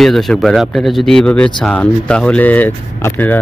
প্রিয় দর্শক আপনারা যদি এভাবে চান, তাহলে আপনারা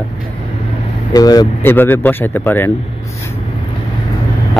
এভাবে এভাবে বসাইতে পারেন।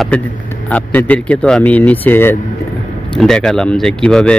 আপনাদের, আপনাদেরকে তো আমি নিচে দেখালাম যে কীভাবে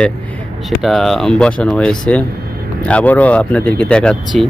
সেটা বসানো হয়েছে। আবারও আপনাদেরকে দেখাচ্ছি।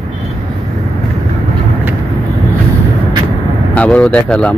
আবারও দেখালাম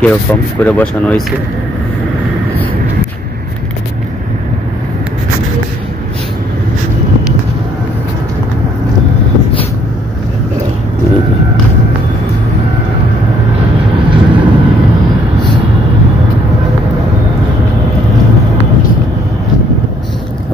কীরকম করে বসানো হয়েছে।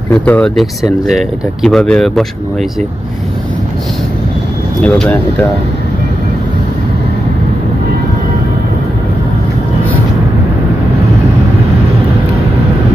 আপনি তো দেখছেন যে এটা কীভাবে বসানো হয়েছে। এভাবে এটা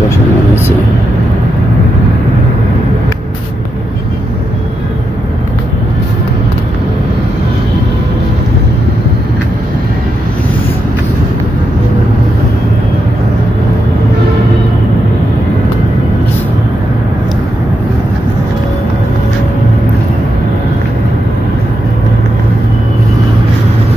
বসানো হয়েছে।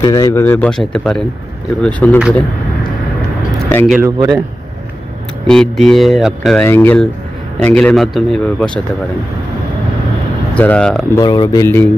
আপনারা এইভাবে বসাইতে পারেন এভাবে সুন্দর করে অ্যাঙ্গেল উপরে ইট দিয়ে আপনারা অ্যাঙ্গেল অ্যাঙ্গেলের মাধ্যমে এভাবে বসাতে পারেন। যারা বড় বড় বিল্ডিং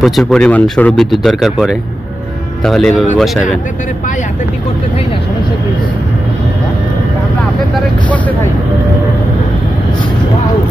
প্রচুর পরিমাণ সৌর বিদ্যুৎ দরকার পড়ে তাহলে এভাবে বসাবেন।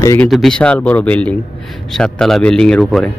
এটা কিন্তু বিশাল বড় বিল্ডিং সাততলা বিল্ডিং এর উপরে।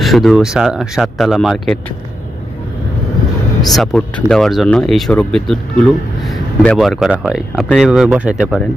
শুধু সাততলা মার্কেট সাপোর্ট দেওয়ার জন্য এই সৌর বিদ্যুৎগুলো ব্যবহার করা হয়। আপনি এভাবে বসাইতে পারেন,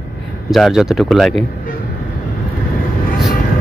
যার যতটুকু লাগে।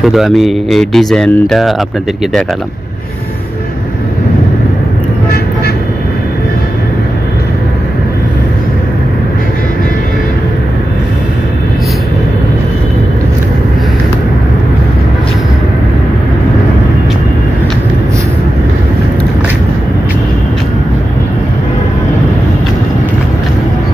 শুধু আমি এই ডিজাইনটা আপনাদেরকে দেখালাম।